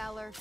valor.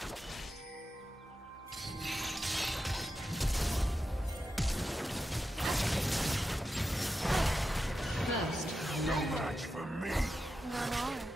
First. No match for me. Not all.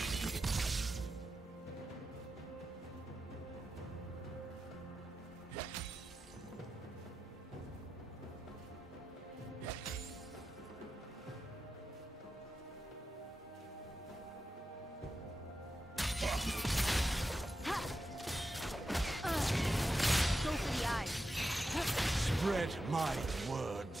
Spread my words.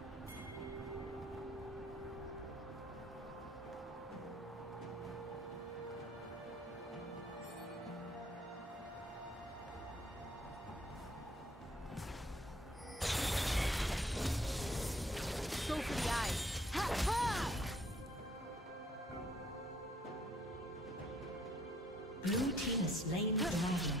Blue team has slain the dragon.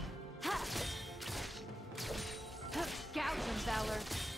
Gouge him, Valor!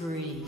Spree.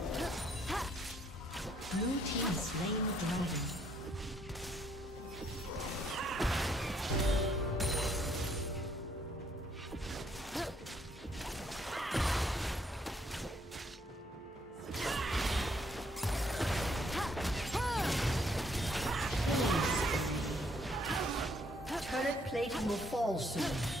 Plating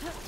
Huh?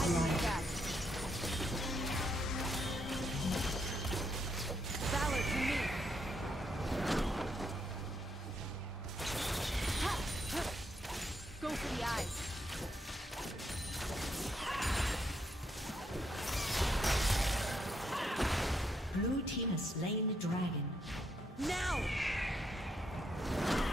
Ally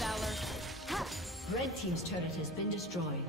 Valor. Ha! Red Team's turret has been destroyed.